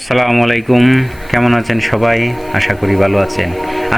আসসালামু আলাইকুম। কেমন আছেন সবাই? আশা করি ভালো আছেন।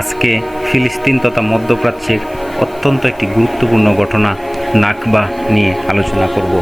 আজকে ফিলিস্তিন তথা মধ্যপ্রাচ্যের অত্যন্ত একটি গুরুত্বপূর্ণ ঘটনা নাকবা নিয়ে আলোচনা করব।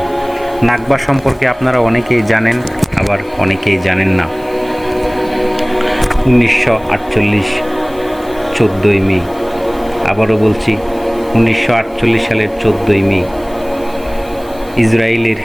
নাকবা সম্পর্কে আপনারা অনেকেই জানেন, আবার অনেকেই জানেন না। উনিশশো আটচল্লিশ চোদ্দোই মে। আবারও বলছি, উনিশশো আটচল্লিশ সালের চোদ্দোই মে। ইসরায়েলের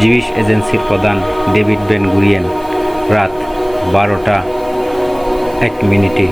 জিউস এজেন্সির প্রধান ডেভিড বেন গুরিয়েন রাত বারোটা এক মিনিটে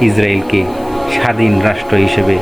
ইসরায়েলকে স্বাধীন রাষ্ট্র হিসেবে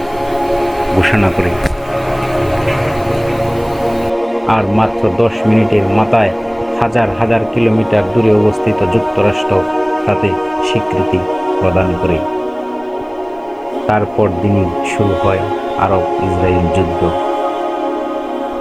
ঘোষণা করে। আর মাত্র দশ মিনিটের মাথায় হাজার হাজার কিলোমিটার দূরে অবস্থিত যুক্তরাষ্ট্র তাতে স্বীকৃতি প্রদান করে। তারপর দিনই শুরু হয় আরব ইসরায়েল যুদ্ধ।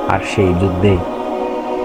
আর সেই যুদ্ধে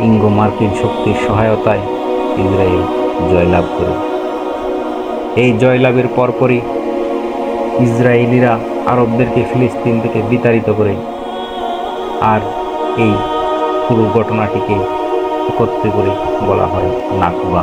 ইঙ্গো মার্কিন শক্তির সহায়তায় ইসরায়েল জয়লাভ করে। এই জয়লাভের পরপরই ইসরায়েলিরা আরবদেরকে ফিলিস্তিন থেকে বিতাড়িত করে আর এই পুরো ঘটনাটিকে একত্রে করে বলা হয় নাকবা।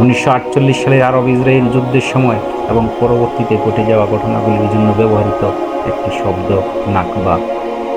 উনিশশো আটচল্লিশ সালের আরব ইসরায়েল যুদ্ধের সময় এবং পরবর্তীতে ঘটে যাওয়া ঘটনাগুলির জন্য ব্যবহৃত একটি শব্দ নাকবা।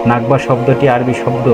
নাকবা শব্দটি আরবি শব্দ,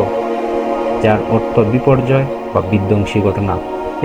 যার অর্থ বিপর্যয় বা বিধ্বংসী ঘটনা।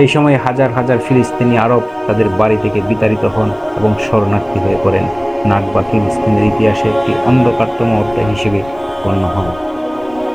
এই সময় হাজার হাজার ফিলিস্তিনি আরব তাদের বাড়ি থেকে বিতাড়িত হন এবং শরণার্থী হয়ে পড়েন। নাকবা ফিলিস্তিনের ইতিহাসে একটি অন্ধকারতম অধ্যায় হিসেবে গণ্য হন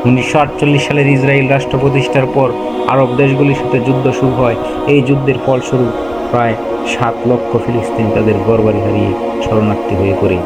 উনিশশো আটচল্লিশ সালের ইসরায়েল রাষ্ট্র প্রতিষ্ঠার পর আরব দেশগুলির সাথে যুদ্ধ শুরু হয়। এই যুদ্ধের ফলস্বরূপ প্রায় সাত লক্ষ ফিলিস্তিন তাদের ঘরবাড়ি হারিয়ে শরণার্থী হয়ে পড়ে।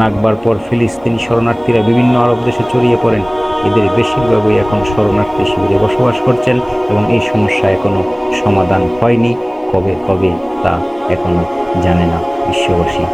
নাকবার পর ফিলিস্তিনি শরণার্থীরা বিভিন্ন আরব দেশে ছড়িয়ে পড়েন। এদের বেশিরভাগই এখন শরণার্থী শিবিরে বসবাস করছেন এবং এই সমস্যা এখনও সমাধান হয়নি। কবে হবে তা এখনও জানে না বিশ্ববাসী।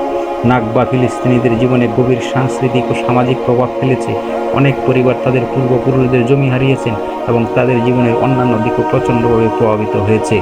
নাকবা ফিলিস্তিনিদের জীবনে গভীর সাংস্কৃতিক ও সামাজিক প্রভাব ফেলেছে। অনেক পরিবার তাদের পূর্বপুরুষদের জমি হারিয়েছেন এবং তাদের জীবনের অন্যান্য দিকও প্রচণ্ডভাবে প্রভাবিত হয়েছে।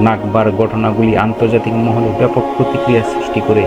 নাকবার ঘটনাগুলি আন্তর্জাতিক মহলে ব্যাপক প্রতিক্রিয়া সৃষ্টি করে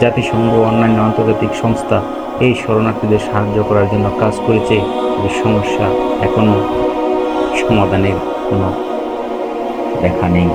জাতিসংঘ অন্যান্য আন্তর্জাতিক সংস্থা এই শরণার্থীদের সাহায্য করার জন্য কাজ করেছে তবে সমস্যা এখনও সমাধানের কোনো দেখা নেই।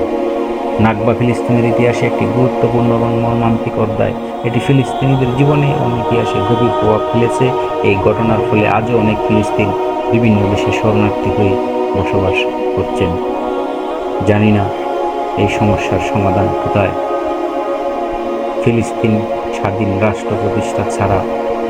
নাকবা ফিলিস্তিনের ইতিহাসে একটি গুরুত্বপূর্ণ এবং মর্মান্তিক অধ্যায়। এটি ফিলিস্তিনিদের জীবনে এবং ইতিহাসে গভীর প্রভাব ফেলেছে। এই ঘটনার ফলে আজও অনেক ফিলিস্তিন বিভিন্ন দেশে শরণার্থী হয়ে বসবাস করছেন। জানি না এই সমস্যার সমাধান কোথায়। ফিলিস্তিন স্বাধীন রাষ্ট্র প্রতিষ্ঠা ছাড়া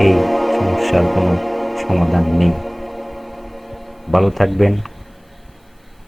এই সমস্যার কোনো সমাধান নেই। ভালো থাকবেন।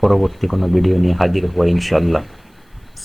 পরবর্তী কোনো ভিডিও নিয়ে হাজির হওয়া ইনশাল্লাহ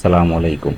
সালামু আলাইকুম।